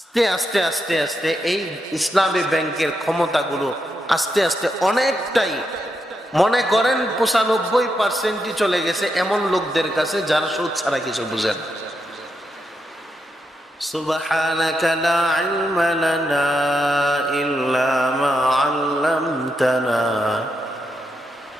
আস্তে আস্তে আস্তে আস্তে এই ইসলামী ব্যাংকের ক্ষমতাগুলো আস্তে আস্তে অনেকটাই মনে করেন পঁচানব্বই পার্সেন্টই চলে গেছে এমন লোকদের কাছে যারা সুদ ছাড়া কিছু বুঝেন سبحانك لا علم لنا إلا ما علمتنا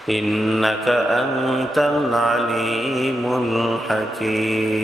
إنك أنت العليم الحكيم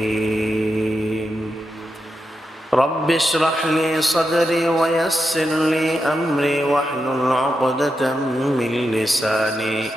رب اشرح لي صدري ويسر لي أمري واحلل عقدة من لساني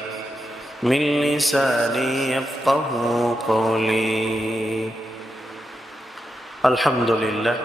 من لساني يفقه قولي আলহামদুলিল্লাহ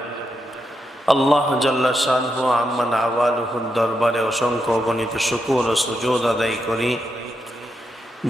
আল্লাহ জাল্লা শানহু আম্মান আওয়ালুহুর দরবারে অসংখ্য গণিত শুকুর ও সুজোদ আদায় করি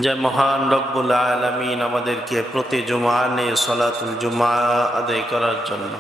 যে মহান রব্বুল আলমিন আমাদেরকে প্রতি জুমানে সলাতুল জুমা আদায় করার জন্য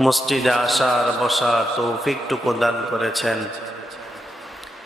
মসজিদে আসার, বসার তৌফিকটুকু দান করেছেন।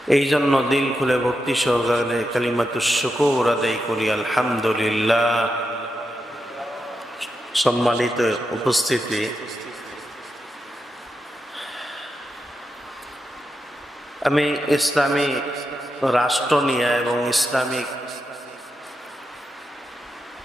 এই জন্য দিল খুলে ভক্তি সহকারে কালিমাতুর শুকুর আদায় করি, আলহামদুলিল্লাহ। সম্মানিত উপস্থিতি। আমি ইসলামী রাষ্ট্র নিয়ে এবং ইসলামিক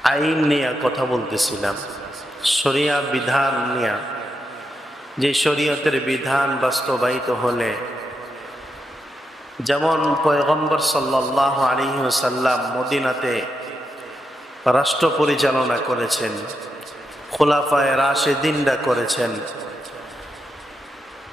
আইন নিয়ে কথা বলতেছিলাম, শরিয়া বিধান নিয়ে। যে শরীয়তের বিধান বাস্তবায়িত হলে, যেমন পয়গম্বর সাল্লাহ সাল্লাম মদিনাতে রাষ্ট্র পরিচালনা করেছেন, খোলাফায় রাশেদিনরা করেছেন,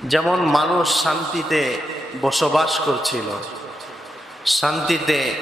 যেমন মানুষ শান্তিতে বসবাস করছিল, শান্তিতে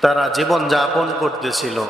তারা জীবন যাপন করতেছিল,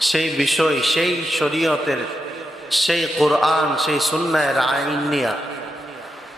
সেই বিষয়, সেই শরীয়তের সেই কোরআন, সেই সুন্নায়ের আইন নিয়া,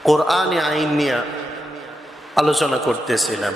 কোরআন আইন নিয়া আলোচনা করতেছিলাম।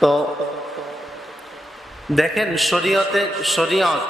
তো দেখেন, শরীয়তে, শরীয়ত,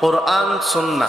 কোরআন, সুন্না।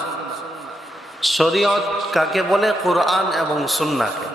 শরীয়ত কাকে বলে? কোরআন এবং সুন্নাকে।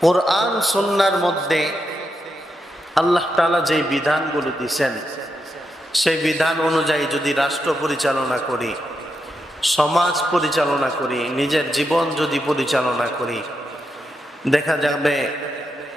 কোরআন, সুন্নার মধ্যে আল্লাহ তালা যে বিধানগুলো দিছেন, সেই বিধান অনুযায়ী যদি রাষ্ট্র পরিচালনা করি সমাজ পরিচালনা করি, নিজের জীবন যদি পরিচালনা করি। দেখা যাবে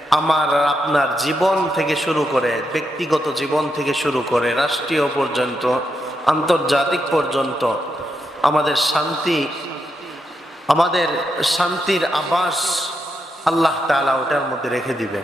আমার আপনার জীবন থেকে শুরু করে, ব্যক্তিগত জীবন থেকে শুরু করে, রাষ্ট্রীয় পর্যন্ত, আন্তর্জাতিক পর্যন্ত, আমাদের শান্তি, আমাদের শান্তির আবাস আল্লাহ তালা ওটার মধ্যে রেখে দিবে।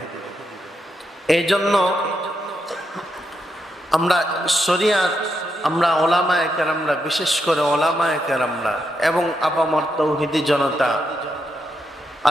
এই জন্য আমরা শরিয়াত আমরা ওলামায় কেরামরা, বিশেষ করে ওলামায় কেরামরা এবং আপামর তৌহিদি জনতা,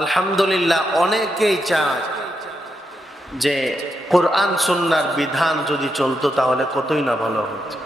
আলহামদুলিল্লাহ অনেকেই চায় যে কোরআন সুন্নার বিধান যদি চলতো তাহলে কতই না ভালো হতো।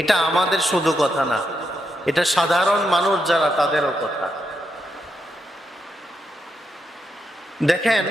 এটা আমাদের শুধু কথা না, এটা সাধারণ মানুষ যারা তাদেরও কথা। দেখেন,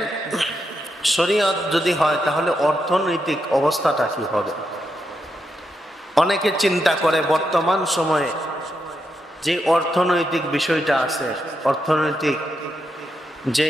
শরীয়ত যদি হয় তাহলে অর্থনৈতিক অবস্থাটা কি হবে? অনেকে চিন্তা করে বর্তমান সময়ে যে অর্থনৈতিক বিষয়টা আছে, অর্থনৈতিক যে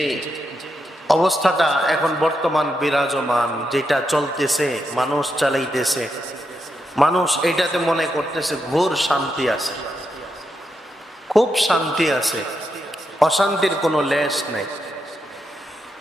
অবস্থাটা এখন বর্তমান বিরাজমান, যেটা চলতেছে, মানুষ চালাইতেছে, মানুষ এটাতে মনে করতেছে ঘোর শান্তি আছে। খুব শান্তি আছে, অশান্তির কোনো লেশ নেই।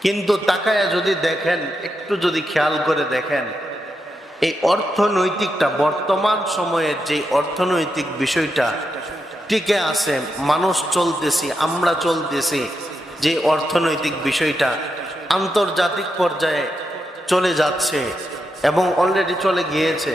কিন্তু তাকায় যদি দেখেন, একটু যদি খেয়াল করে দেখেন এই অর্থনৈতিকটা, বর্তমান সময়ের যে অর্থনৈতিক বিষয়টা টিকে আছে, মানুষ চলতেছি, আমরা চলতেছি, যে অর্থনৈতিক বিষয়টা আন্তর্জাতিক পর্যায়ে চলে যাচ্ছে এবং অলরেডি চলে গিয়েছে,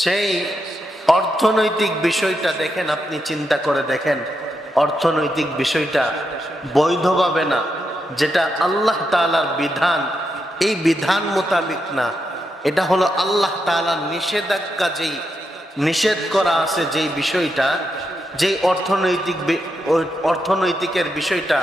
সেই অর্থনৈতিক বিষয়টা দেখেন আপনি, চিন্তা করে দেখেন, অর্থনৈতিক বিষয়টা বৈধভাবে না, যেটা আল্লাহ তালার বিধান, এই বিধান মোতাবিক না। এটা হলো আল্লাহ তালার নিষেধাজ্ঞা যেই নিষেধ করা আছে যেই বিষয়টা, যেই অর্থনৈতিক অর্থনৈতিকের বিষয়টা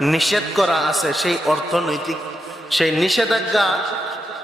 নিষেধ করা আছে, সেই অর্থনৈতিক, সেই নিষেধাজ্ঞা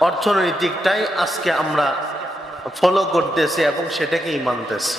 অর্থনৈতিকটাই আজকে আমরা ফলো করতেছি এবং সেটাকেই মানতেছি।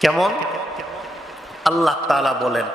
কেমন? আল্লাহ তালা বলেন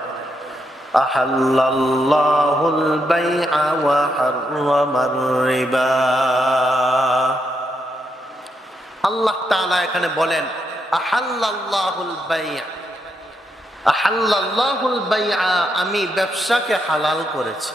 আহাল্লাল্লাহুল বাইআ ওয়া হাররামার রিবা। আল্লাহ তাআলা এখানে বলেন, আহাল্লাল্লাহুল বাইআ। আহাল্লাল্লাহুল বাইআ, আমি ব্যবসাকে হালাল করেছি।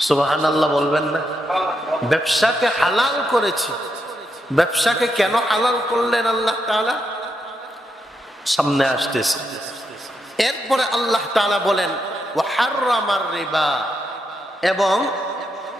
সুবহানাল্লাহ বলবেন না? ব্যবসাকে হালাল করেছি। ব্যবসাকে কেন হালাল করলেন আল্লাহ তাআলা? সামনে আসতেছে। এরপরে আল্লাহ তাআলা বলেন, ওয়া হাররামার রিবা এবং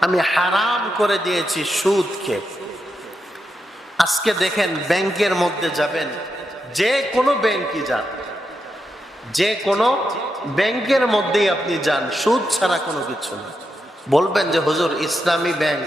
আমি হারাম করে দিয়েছি সুদকে। আজকে দেখেন ব্যাংকের মধ্যে যাবেন, যে কোনো ব্যাংকই যান, যে কোনো ব্যাংকের মধ্যেই আপনি যান, সুদ ছাড়া কোনো কিছু না। বলবেন যে, হুজুর, ইসলামী ব্যাংক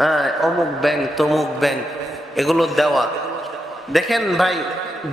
হ্যাঁ অমুক ব্যাংক, তমুক ব্যাংক, এগুলো দেওয়া। দেখেন ভাই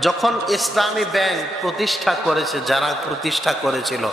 যখন ইসলামী ব্যাংক প্রতিষ্ঠা করেছে, যারা প্রতিষ্ঠা করেছিল,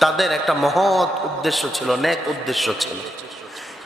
তাদের একটা মহৎ উদ্দেশ্য ছিল, নেক উদ্দেশ্য ছিল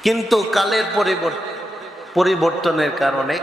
কিন্তু কালের পরিবর্তন পরিবর্তনের কারণে,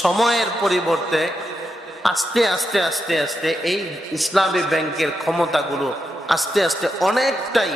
সময়ের পরিবর্তে আস্তে আস্তে আস্তে আস্তে এই ইসলামী ব্যাংকের ক্ষমতাগুলো আস্তে আস্তে অনেকটাই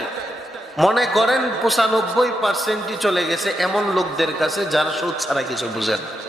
মনে করেন পঁচানব্বই পার্সেন্টই চলে গেছে এমন লোকদের কাছে যারা সুদ ছাড়া কিছু বুঝেন না।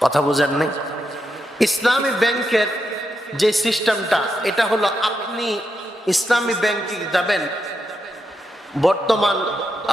কথা বুঝেন নাই? ইসলামী ব্যাংকের যে সিস্টেমটা, এটা হলো আপনি ইসলামী ব্যাংকে যাবেন, বর্তমান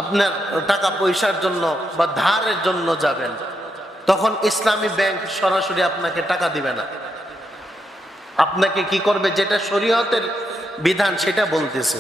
আপনার টাকা পয়সার জন্য বা ধারের জন্য যাবেন, তখন ইসলামী ব্যাংক সরাসরি আপনাকে টাকা দিবে না। আপনাকে কি করবে? যেটা শরীয়তের বিধান, সেটা বলতেছে।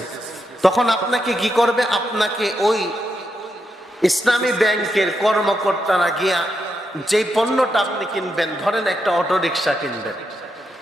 তখন আপনাকে কি করবে? আপনাকে ওই ইসলামী ব্যাংকের কর্মকর্তারা গিয়া যে পণ্যটা আপনি কিনবেন, ধরেন একটা অটো রিক্সা কিনবেন।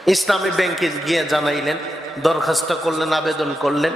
ইসলামী ব্যাংকে গিয়ে জানাইলেন, দরখাস্ত করলেন, আবেদন করলেন,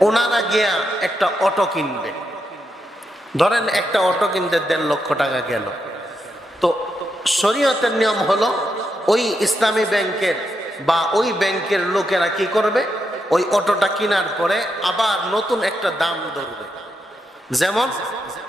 ওনারা গিয়া একটা অটো কিনবে। ধরেন একটা অটো কিনতে দেড় লক্ষ টাকা গেল। তো শরীয়তের নিয়ম হলো, ওই ইসলামী ব্যাংকের বা ওই ব্যাংকের লোকেরা কি করবে? ওই অটোটা কেনার পরে আবার নতুন একটা দাম ধরবে। যেমন,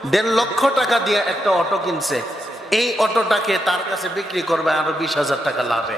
দেড় লক্ষ টাকা দিয়ে একটা অটো কিনছে এই অটোটাকে তার কাছে বিক্রি করবে আরও বিশ হাজার টাকা লাভে।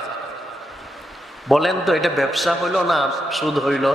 বলেন তো, এটা ব্যবসা হইল না সুদ হইল?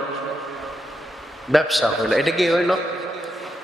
ব্যবসা হইল। এটা কি হইল?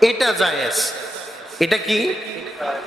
এটা জায়েজ। এটা কি?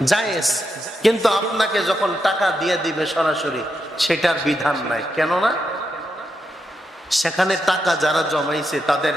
জায়েজ। কিন্তু আপনাকে যখন টাকা দিয়ে দিবে সরাসরি, সেটার বিধান নাই। কেননা সেখানে টাকা যারা জমাইছে, তাদের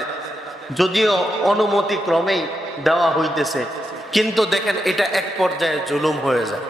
যদিও অনুমতি ক্রমেই দেওয়া হইতেছে, কিন্তু দেখেন এটা এক পর্যায়ে জুলুম হয়ে যায়।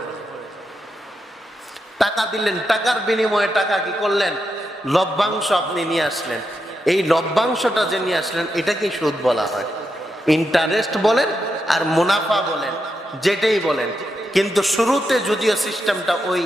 টাকা দিলেন, টাকার বিনিময়ে টাকা কি করলেন? লভ্যাংশ আপনি নিয়ে আসলেন। এই লভ্যাংশটা যে নিয়ে আসলেন এটাকে সুদ বলা হয়। ইন্টারেস্ট বলেন আর মুনাফা বলেন, যেটাই বলেন। কিন্তু শুরুতে যদিও সিস্টেমটা ওই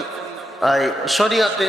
শরীয়তে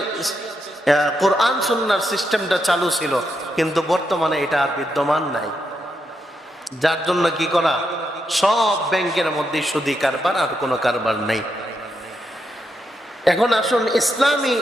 কোরআন সুন্নার সিস্টেমটা চালু ছিল, কিন্তু বর্তমানে এটা আর বিদ্যমান নাই। যার জন্য কি করা? সব ব্যাংকের মধ্যে সুদি কারবার আর কোনো কারবার নেই। এখন আসুন, ইসলামী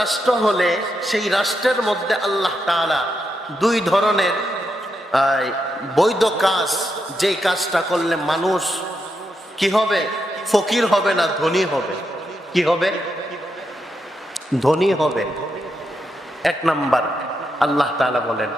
রাষ্ট্র হলে সেই রাষ্ট্রের মধ্যে আল্লাহ তাআলা দুই ধরনের বৈধ কাজ, যে কাজটা করলে মানুষ কি হবে? ফকির হবে না ধনী হবে? কি হবে? ধনী হবে। এক নাম্বার, আল্লাহ তাআলা বলেন,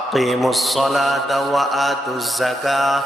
আকিমুস সালাতা ওয়া আতুজ যাকাহ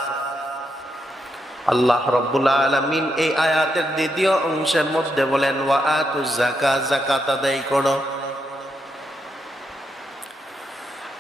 আল্লাহ রব্বুল আলমিন এই আয়াতের দ্বিতীয় অংশের মধ্যে বলেন, ওয়া আতু জাকা জাকাত আদায় করো।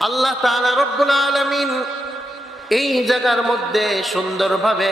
আল্লাহ তাআলা রব্বুল আলমিন এই জায়গার মধ্যে সুন্দরভাবে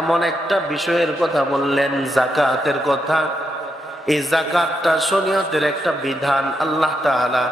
এমন একটা বিষয়ের কথা বললেন জাকাতের কথা। এই জাকাতটা শরীয়তের একটা বিধান। আল্লাহ তাআলা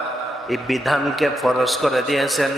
এই বিধানকে ফরজ করে দিয়েছেন।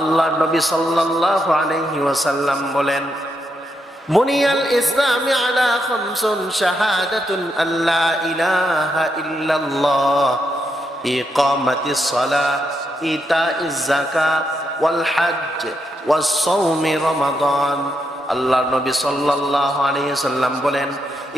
আল্লাহ নবী সাল্লাল্লাহু আলাইহি বলেন বুনিয়াল ইসলাম আলা খামসুন শাহাদাতুন আল্লাহ ইলাহা ইল্লাল্লাহ। ইকামাতিস সালাহ ইতাইজ যাকাত ওয়াল হজ ওয়াস সাওমি রমাদান। আল্লাহ নবী সাল্লাল্লাহু আলাইহি সাল্লাম বলেন,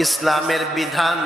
ইসলামের বিধান,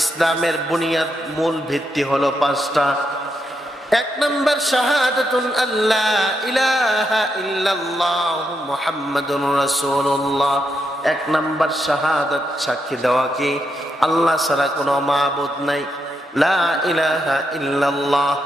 ইসলামের বুনিয়াদ মূল ভিত্তি হলো পাঁচটা। এক নম্বর শাহাদাতুন আল্লাহ ইলাহা ইল্লাল্লাহ মুহাম্মাদুর রাসূলুল্লাহ। এক নম্বর শাহাদাত সাক্ষী দেওয়া কি? আল্লাহ ছাড়া কোনো মাবুদ নাই। লা ইলাহা ইল্লাল্লাহ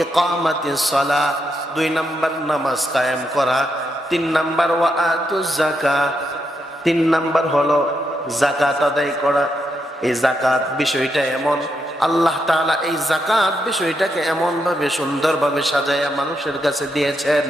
ইকামাতিস সালাহ দুই নম্বর নামাজ কায়েম করা, তিন নম্বর ওয়া আতুজ যাকাত তিন নম্বর হলো জাকাত আদায় করা। এই জাকাত বিষয়টা এমন আল্লাহ তাআলা এই জাকাত বিষয়টাকে এমনভাবে, সুন্দরভাবে সাজাইয়া মানুষের কাছে দিয়েছেন।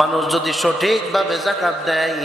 মানুষ যদি সঠিকভাবে জাকাত দেয়,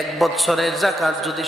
এক বছরের জাকাত যদি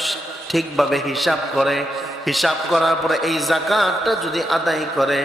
ঠিকভাবে হিসাব করে, হিসাব করার পরে এই জাকাতটা যদি আদায় করে,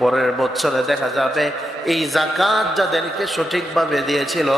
পরের বছরে দেখা যাবে এই জাকাত যাদেরকে সঠিকভাবে দিয়েছিল,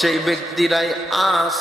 সেই ব্যক্তিরাই আজ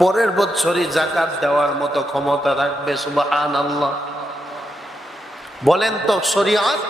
পরের বছরই জাকাত দেওয়ার মতো ক্ষমতা রাখবে সুবাহান আল্লাহ বলেন তো শরিয়ত,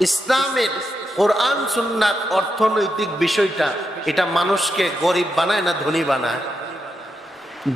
ইসলামের কোরআন, সুন্নাত, অর্থনৈতিক বিষয়টা, এটা মানুষকে গরিব বানায় না ধনী বানায়?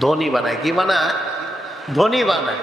ধনী বানায়, কি বানায়? ধনী বানায়।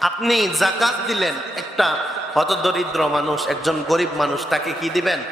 আপনি জাকাত দিলেন, একটা হতদরিদ্র মানুষ, একজন গরিব মানুষ, তাকে কি দিবেন?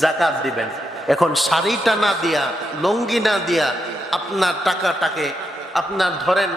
জাকাত দিবেন। এখন শাড়িটা না দিয়া, লঙ্গি না দিয়া আপনার টাকাটাকে, আপনার ধরেন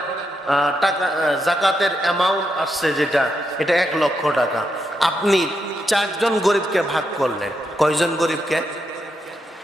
টাকা জাকাতের অ্যামাউন্ট আসছে যেটা, এটা এক লক্ষ টাকা। আপনি চারজন গরিবকে ভাগ করলেন। কয়জন গরিবকে?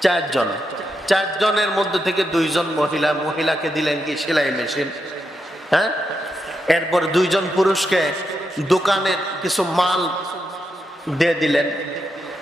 চারজন। চারজনের মধ্যে থেকে দুইজন মহিলা, মহিলাকে দিলেন কি সেলাই মেশিন হ্যাঁ? এরপর দুইজন পুরুষকে দোকানের কিছু মাল দিয়ে দিলেন।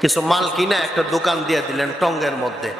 কিছু মাল কিনে একটা দোকান দিয়ে দিলেন টঙ্গের মধ্যে।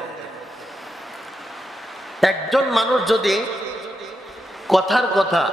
একজন মানুষ যদি কথার কথা,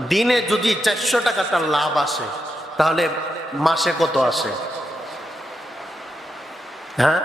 দিনে যদি চারশো টাকা তার লাভ আসে, তাহলে মাসে কত আসে? হ্যাঁ?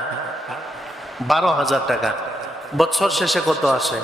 বারো হাজার টাকা। বছর শেষে কত আসে?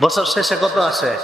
বছর শেষে কত আসে?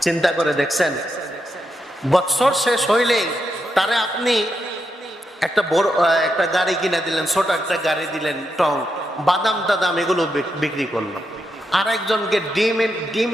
চিন্তা করে দেখছেন? বছর শেষ হইলেই তারে আপনি একটা বড় একটা গাড়ি কিনে দিলেন, ছোট একটা গাড়ি দিলেন, টং, বাদাম টাদাম এগুলো বিক্রি করল। আর একজনকে ডিম ডিম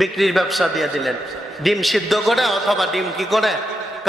বিক্রির ব্যবসা দিয়ে দিলেন। ডিম সিদ্ধ করে অথবা ডিম কি করে?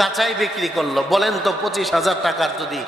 কাঁচাই বিক্রি করল। বলেন তো পঁচিশ হাজার টাকার যদি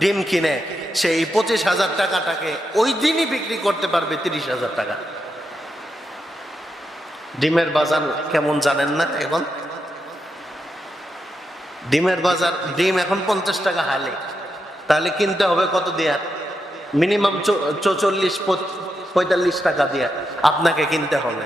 ডিম কিনে, সেই পঁচিশ হাজার টাকাটাকে ওই দিনই বিক্রি করতে পারবে তিরিশ হাজার টাকা। ডিমের বাজার কেমন জানেন না এখন? ডিমের বাজার, ডিম এখন পঞ্চাশ টাকা হালে। তাহলে কিনতে হবে কত দিয়া? মিনিমাম চৌচল্লিশ পঁয়তাল্লিশ টাকা দিয়া। আপনাকে কিনতে হবে।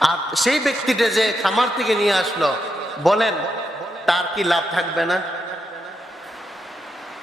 আর সেই ব্যক্তিটা যে খামার থেকে নিয়ে আসলো, বলেন, তার কি লাভ থাকবে না?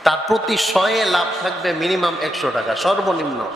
তার প্রতি শয়ে লাভ থাকবে মিনিমাম একশো টাকা, সর্বনিম্ন।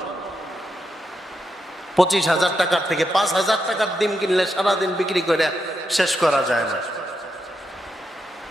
পঁচিশ হাজার টাকার থেকে পাঁচ হাজার টাকার ডিম কিনলে সারাদিন বিক্রি করে শেষ করা যায় না।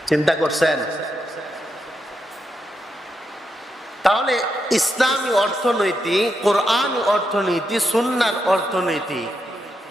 চিন্তা করছেন? তাহলে ইসলামী অর্থনীতি কোরআন অর্থনীতি, সুন্নার অর্থনীতি,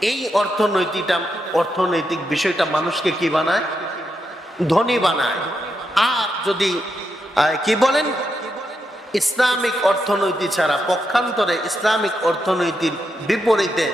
এই অর্থনৈতিকটা অর্থনৈতিক বিষয়টা মানুষকে কি বানায়? ধনী বানায়। আর যদি কি বলেন? ইসলামিক অর্থনৈতিক ছাড়া পক্ষান্তরে ইসলামিক অর্থনৈতির বিপরীতে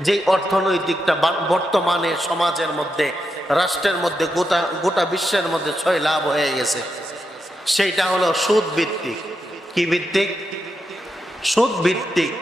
যে অর্থনৈতিকটা বর্তমানে সমাজের মধ্যে রাষ্ট্রের মধ্যে গোটা গোটা বিশ্বের মধ্যে ছয় লাভ হয়ে গেছে। সেইটা হলো সুদ ভিত্তিক। কি ভিত্তিক? সুদ ভিত্তিক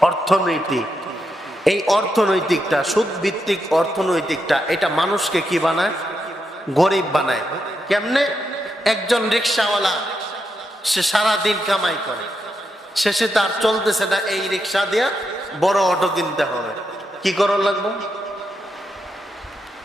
অর্থনৈতিক। এই অর্থনৈতিকটা, সুদ ভিত্তিক অর্থনৈতিকটা, এটা মানুষকে কি বানায়? গরিব বানায়। কেমনে? একজন রিক্সাওয়ালা, সে সারা দিন কামাই করে। শেষে তার চলতেছে না, এই রিক্সা দিয়া বড় অটো কিনতে হবে। কি করার লাগবে?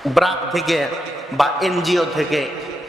ব্রাক থেকে বা এনজিও থেকে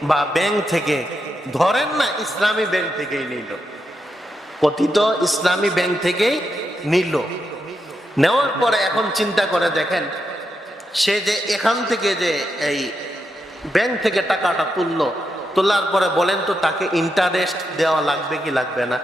বা ব্যাংক থেকে, ধরেন না ইসলামী ব্যাংক থেকেই নিল। কথিত ইসলামী ব্যাংক থেকেই নিল। নেওয়ার পরে এখন চিন্তা করে দেখেন, সে যে এখান থেকে যে এই ব্যাংক থেকে টাকাটা তুললো, তোলার পরে বলেন তো তাকে ইন্টারেস্ট দেওয়া লাগবে কি লাগবে না?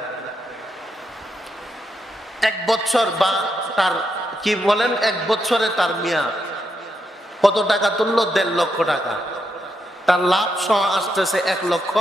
এক বছর বা তার, কি বলেন, এক বছরে তার মেয়াদ। কত টাকা তুললো? দেড় লক্ষ টাকা। তার লাভ সহ আসতেছে এক লক্ষ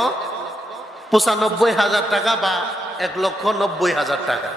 পঁচানব্বই হাজার টাকা বা এক লক্ষ নব্বই হাজার টাকা।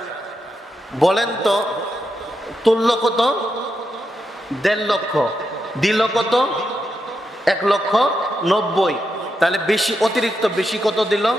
বলেন তো, তুলল কত? দেড় লক্ষ। দিল কত? এক লক্ষ নব্বই। তাহলে বেশি, অতিরিক্ত বেশি কত দিল?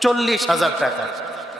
চল্লিশ হাজার টাকা।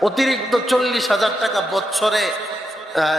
অতিরিক্ত চল্লিশ হাজার টাকা বছরে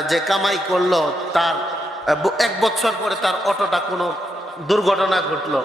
যে কামাই করল, তার এক বছর পরে তার অটোটা কোনো দুর্ঘটনা ঘটলো।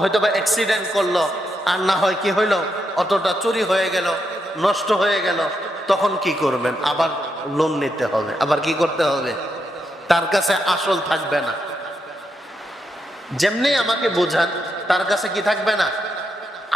হয়তো বা অ্যাক্সিডেন্ট করল, আর না হয় কি হইল, অটোটা চুরি হয়ে গেল, নষ্ট হয়ে গেল, তখন কি করবেন? আবার লোন নিতে হবে। আবার কি করতে হবে? তার কাছে আসল থাকবে না। যেমনি আমাকে বোঝান, তার কাছে কি থাকবে না?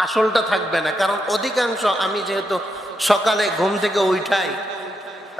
আসলটা থাকবে না। কারণ অধিকাংশ আমি যেহেতু সকালে ঘুম থেকে উঠাই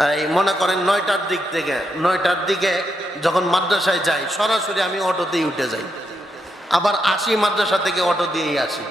এই মনে করেন নয়টার দিক থেকে, নয়টার দিকে যখন মাদ্রাসায় যাই, সরাসরি আমি অটোতেই উঠে যাই। আবার আসি মাদ্রাসা থেকে অটো দিয়েই আসি।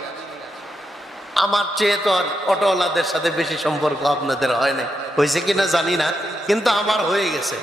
আমার চেয়ে তো আর অটোওয়ালাদের সাথে বেশি সম্পর্ক আপনাদের হয় না হয়েছে কিনা জানি না, কিন্তু আমার হয়ে গেছে।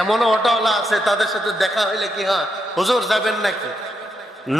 এমনও অটোওয়ালা আছে, তাদের সাথে দেখা হইলে কি হয়, হুজুর যাবেন নাকি?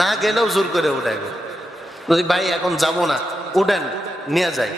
না গেলেও জোর করে উঠাইবে যদি ভাই, এখন যাব না, উঠেন, নিয়ে যাই।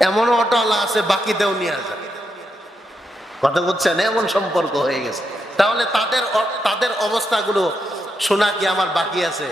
এমনও অটোওয়ালা আছে বাকিতেও নিয়ে যায় কথা বুঝছেন? এমন সম্পর্ক হয়ে গেছে। তাহলে তাদের তাদের অবস্থাগুলো শোনা কি আমার বাকি আছে?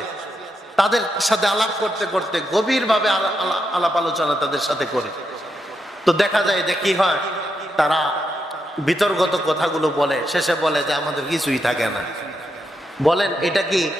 তাদের সাথে আলাপ করতে করতে গভীরভাবে আলা- আলা- আলাপ আলোচনা তাদের সাথে করে। তো দেখা যায় যে কি হয়, তারা বিতর্গত কথাগুলো বলে, শেষে বলে যে আমাদের কিছুই থাকে না। বলেন, এটা কি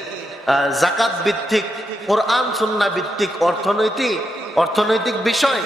জাকাত ভিত্তিক কোরআন, সুন্না ভিত্তিক অর্থনৈতিক অর্থনৈতিক বিষয়?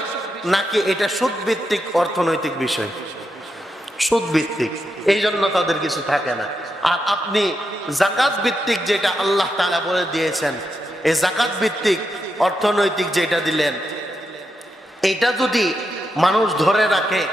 নাকি এটা সুদ ভিত্তিক অর্থনৈতিক বিষয়? সুদ ভিত্তিক এই জন্য তাদের কিছু থাকে না। আর আপনি জাকাত ভিত্তিক যেটা আল্লাহ তাআলা বলে দিয়েছেন, এই জাকাত ভিত্তিক অর্থনৈতিক যেটা দিলেন, এটা যদি মানুষ ধরে রাখে,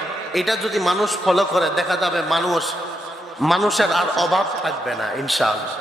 এটা যদি মানুষ ফলো করে, দেখা যাবে মানুষ, মানুষের আর অভাব থাকবে না, ইনশাআল্লাহ।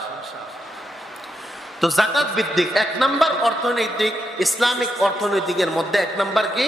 তো জাকাত ভিত্তিক এক নাম্বার অর্থনৈতিক, ইসলামিক অর্থনৈতিকের মধ্যে এক নাম্বার কি?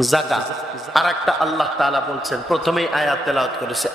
জাকাত। আর একটা আল্লাহ তাআলা বলছেন, প্রথমেই আয়াত তেলাওয়াত করেছে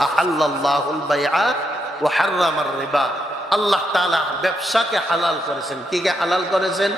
হাররামার রিবা। আল্লাহ তাআলা ব্যবসাকে হালাল করেছেন। কি কে হালাল করেছেন?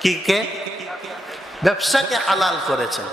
কি কে? ব্যবসাকে হালাল করেছেন।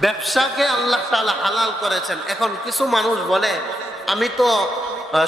ব্যবসাকে আল্লাহ তাআলা হালাল করেছেন। এখন কিছু মানুষ বলে, আমি তো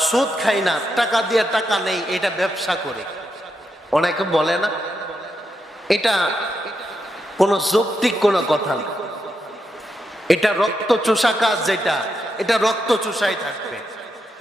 সুদ খাই না, টাকা দিয়ে টাকা নেই, এটা ব্যবসা করে। অনেকে বলে না, এটা কোনো যৌক্তিক কোনো কথা না। এটা রক্ত চোষা কাজ যেটা, এটা রক্ত চোষাই থাকবে।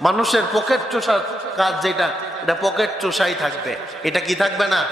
মানুষের পকেট চোষা কাজ যেটা, এটা পকেট চোষাই থাকবে। এটা কি থাকবে না?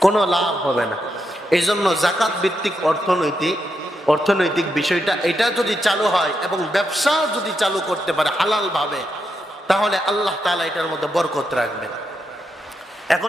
কোনো লাভ হবে না। এই জন্য জাকাত ভিত্তিক অর্থনৈতিক অর্থনৈতিক বিষয়টা, এটা যদি চালু হয় এবং ব্যবসা যদি চালু করতে পারে হালাল ভাবে, তাহলে আল্লাহ তাআলা এটার মধ্যে বরকত রাখবেন।